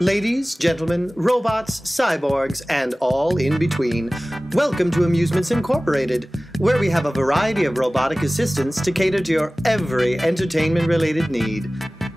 Ladies, gentlemen, robots, cyborgs, and all in between, welcome to Amusements Incorporated, where we have a variety of robotic assistants to cater to your every entertainment related need.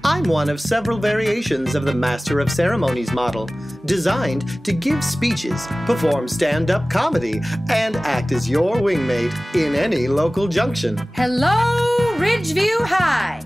I'm one of several variations of the Master of Ceremonies model, designed to give speeches, perform stand up comedy, and act as your wingmate in any local junction. Hello, Ridgeview High!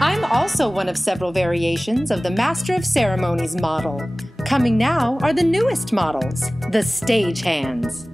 I'm also one of several variations of the Master of Ceremonies model. Coming now are the newest models, the stagehands.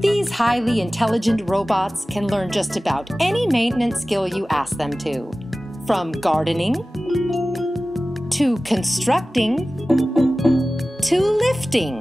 These highly intelligent robots can learn just about any maintenance skill you ask them to, from gardening to constructing to lifting.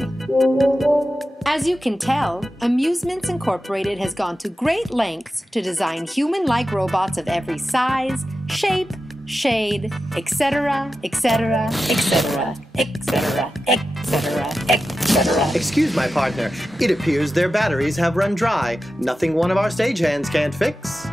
As you can tell, Amusements Incorporated has gone to great lengths to design human like robots of every size, shape, shade, etc., etc., etc., etc., etc., etc. Excuse my partner, it appears their batteries have run dry. Nothing one of our stagehands can't fix.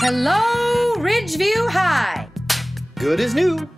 Hello, Ridgeview High! Good as new.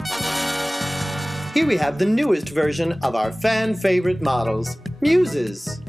Here we have the newest version of our fan favorite models, Muses.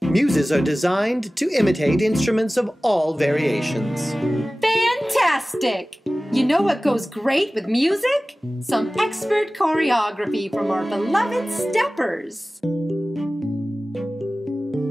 Muses are designed to imitate instruments of all variations. Fantastic! You know what goes great with music? Some expert choreography from our beloved steppers.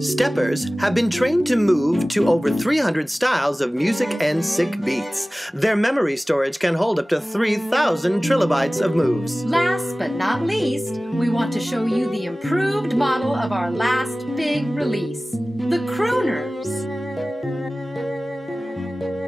Steppers have been trained to move to over 300 styles of music and sick beats. Their memory storage can hold up to 3,000 trilobytes of moves. Last but not least, we want to show you the improved model of our last big release, the Crooners.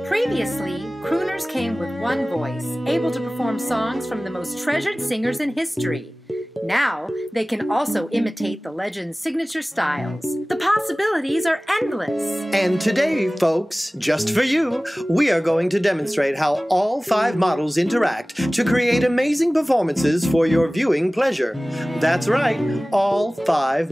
Previously, crooners came with one voice, able to perform songs from the most treasured singers in history. Now, they can also imitate the legend's signature styles. The possibilities are endless. And today, folks, just for you, we are going to demonstrate how all five models interact to create amazing performances for your viewing pleasure. That's right, all five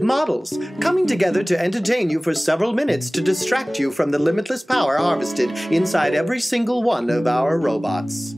models, coming together to entertain you for several minutes to distract you from the limitless power harvested inside every single one of our robots.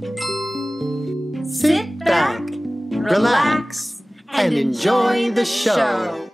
Sit back, relax, and enjoy the show.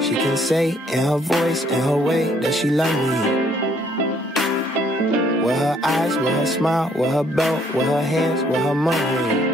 She can say in her voice, in her way that she love me. With her eyes, with her smile, with her belt, with her hands, with her money.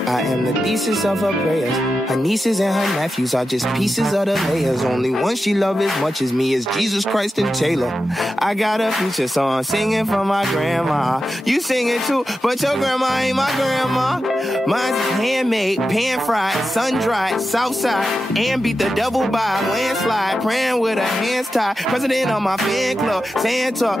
I am the thesis of her prayers. Her nieces and her nephews are just pieces of the layers. Only one she love as much as me is Jesus Christ and Taylor. I got a future song singing for my grandma. You sing it too, but your grandma ain't my grandma. Mine's handmade, pan fried, sun dried, south side, and beat the devil by a landslide. Praying with her hands tied. President of my fan club, Santa.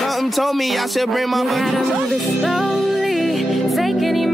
Something told me I should bring my. Gotta move it slowly, taking in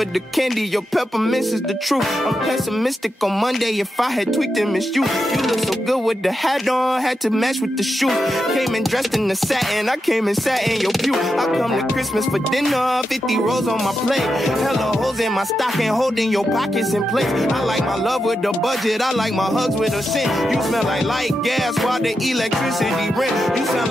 for the candy, your peppermints is the truth. I'm pessimistic on Monday. If I had tweaked and missed you, you look so good with the hat on, had to match with the shoe. Came in dressed in the satin, I came and sat in your pew. I come to Christmas for dinner, 50 rolls on my plate. Hella holes in my stocking, holding your pockets in place. I like my love with the budget, I like my hugs with a scent. You smell like light gas while the electricity rent. You sound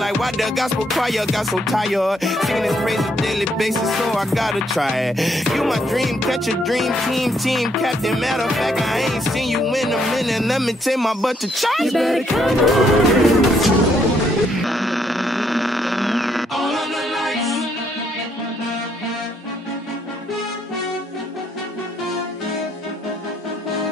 like why the gospel choir got so tired. Singing this praise daily basis, so I gotta try it. You my dream, catch a dream team, team captain. Matter of fact, I ain't seen you in a minute. Let me take my butt to church. You better come on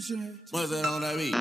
What's that on that beat?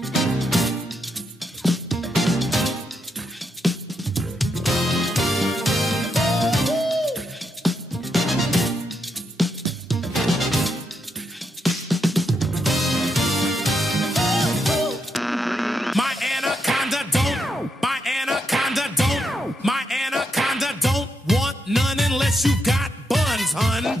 My anaconda don't. My anaconda don't. My anaconda don't want none unless you got buns, hun.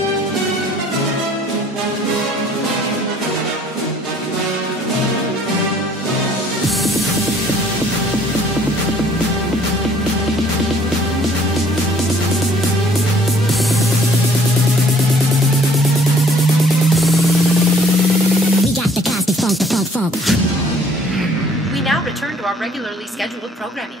Our regularly scheduled programming.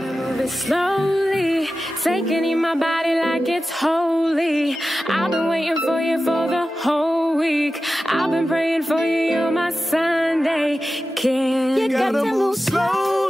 Move it slowly, taking in my body like it's holy. I've been waiting for you for the whole week. I've been praying for you, you're my Sunday. Can you gotta move slow.